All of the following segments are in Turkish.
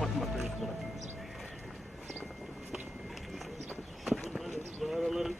bakın bakın.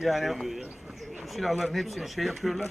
Yani bu silahların hepsini şey yapıyorlar.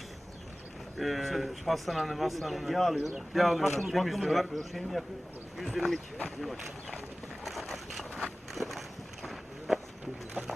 Ee, pastananı, mastananı Yağlıyor. yağlıyorlar, Bakın, temizliyorlar. bakımını yapıyor, Şeyini yapıyor. 122. Yavaş.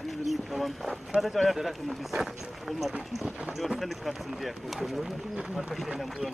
122 tavan. Sadece ayak takımı biz olmadığı için görsellik katsın diye koyduk. Arka şeyle bu ön.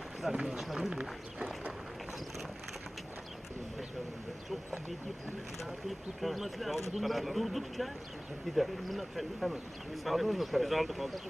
Tutulması lazım. Bunlar durdukça Bir de. bunlar Tamam. Aldınız mı parayı? Biz aldık aldık.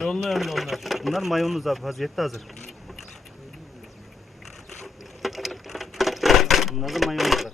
Yolluyorum onlar. Bunlar mayonuz abi vaziyette hazır. Bunlar da mayonuzlar.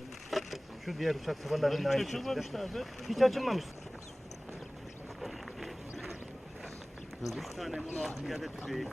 Şu diğer uçak sıfırlarının aynı Hiç şekilde. açılmamıştı abi. Hiç açılmamış. Bir tane bunu piyade tüfeği.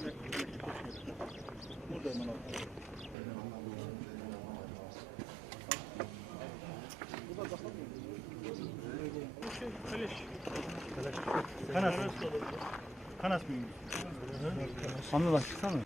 Şey. Kanas. Kanas mı? Anlı bak çıksana.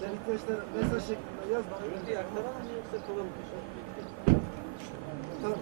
Sen ihtiyaçları mesaj şeklinde yaz bana. Bir aktaralım mı yoksa kalalım mı? Tamam.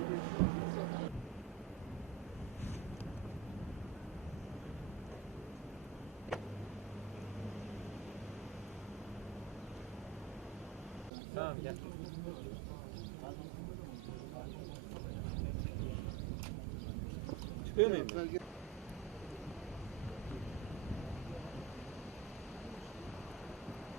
Çıkıyor muyum?